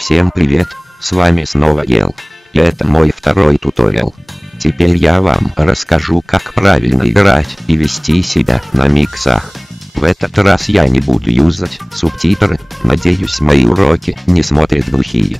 Всем привет, с вами снова Ел. И это мой второй туториал. Теперь я вам расскажу как правильно играть и вести себя на миксах. В этот раз я не буду юзать субтитры, надеюсь мои уроки не смотрят глухие.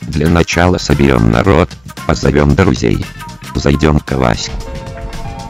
Для начала соберем народ, позовем друзей. Зайдем к Ваське.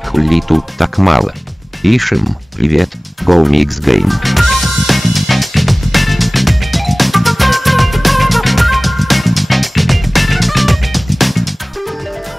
Хули тут так мало. Пишем, привет, Go Mix Game.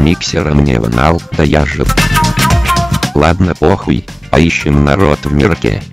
Миксера мне ванал, да я жив. Ладно похуй, поищем народ в мирке.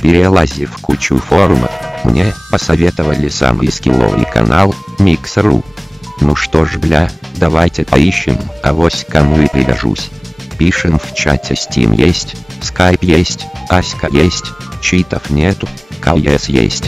Перелазив кучу форумов, мне посоветовали самый скилловый канал, Mix.ru. Ну что ж бля, давайте поищем, авось кому и пригожусь. Пишем в чате Steam есть, Skype есть, Аська есть, читов нету, КС есть.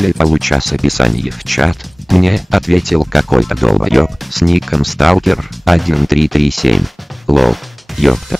После получаса описания в чат, мне ответил какой-то долбоёб с ником Stalker 1337. Лол. Ёпта.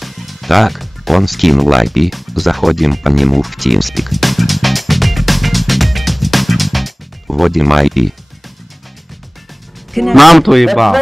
Так, он скинул IP, заходим по нему в TeamSpeak. Вводим IP. Мам твою ебал.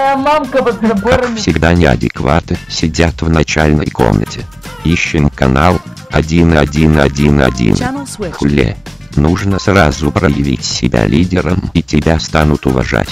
Как всегда неадекваты сидят в начальной комнате. Ищем канал 1111. Channel switch. Хуле. Нужно сразу проявить себя лидером и тебя станут уважать.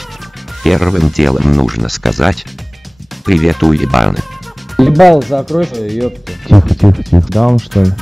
Первым делом нужно сказать «Привет, уебаны». Ебал, закрой свою, ёпта. Тихо, тихо, тихо. Даун, что ли?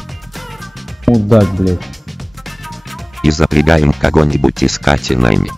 Мудак, блядь. и запрягаем кого-нибудь искателями.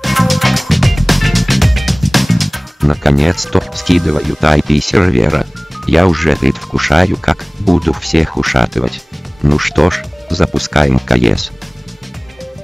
Наконец-то скидывают IP сервера. Я уже предвкушаю, как буду всех ушатывать. Ну что ж, запускаем КС.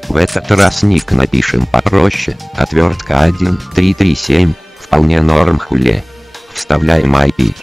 В этот раз ник напишем попроще, отвертка 1337, вполне норм хуле. Вставляем IP.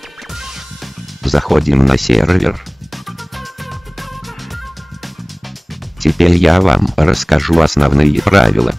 Заходим на сервер. Теперь я вам расскажу основные правила.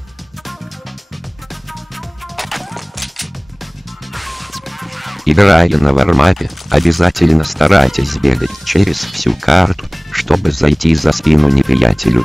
Играя на вармапе, обязательно старайтесь бегать через всю карту, чтобы зайти за спину неприятелю.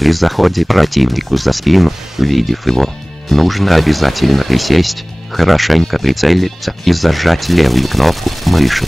При заходе противнику за спину, увидев его, нужно обязательно присесть, хорошенько прицелиться и зажать левую кнопку мыши.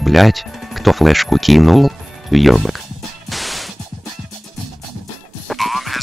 Блять, кто флешку кинул? Ёбок.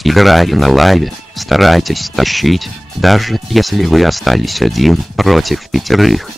Играя на лайве, старайтесь тащить, даже если вы остались один против пятерых.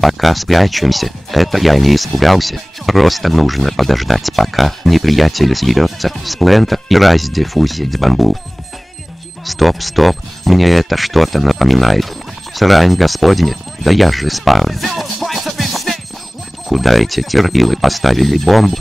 Пока спрячемся, это я не испугался, просто нужно подождать пока неприятель съебется с плента и раздиффузить бамбу. Стоп, стоп, мне это что-то напоминает. Срань господня, да я же спаун. Куда эти терпилы поставили бомбу?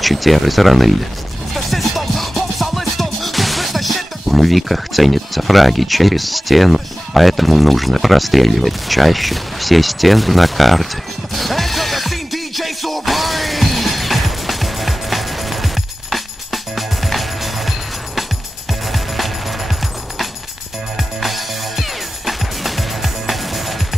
Читеры сраные. В мувиках ценятся фраги через стену, поэтому нужно простреливать чаще все стены на карте.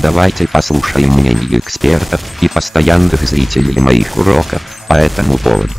Давайте послушаем мнение экспертов и постоянных зрителей моих уроков по этому поводу.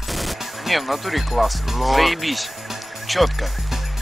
Не, в натуре класс. Заебись. Четко.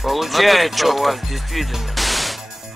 Получается у вас действительно.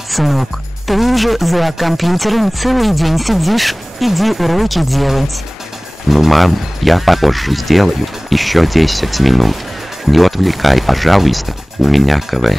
Сынок, ты уже за компьютером целый день сидишь, иди уроки делать. Ну мам, я попозже сделаю, еще 10 минут. Не отвлекай, пожалуйста, у меня КВ.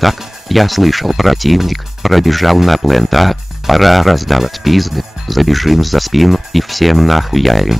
Так, я слышал противник, пробежал на плента, пора раздавать пизды, забежим за спину и всем нахуярим.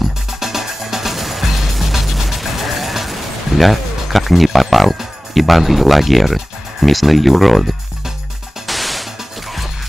Бля, как не попал. Ибаные лагеры. Мясные уроды.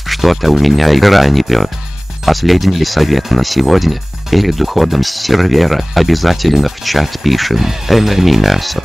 Что-то у меня игра не прет. Последний совет на сегодня. Перед уходом с сервера обязательно в чат пишем «Enemy мясо».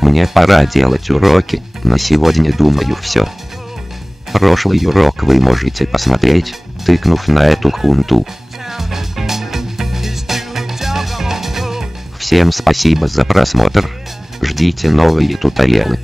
Мне пора делать уроки, на сегодня думаю все. Прошлый урок вы можете посмотреть, тыкнув на эту хунту. Всем спасибо за просмотр. Ждите новые туториалы.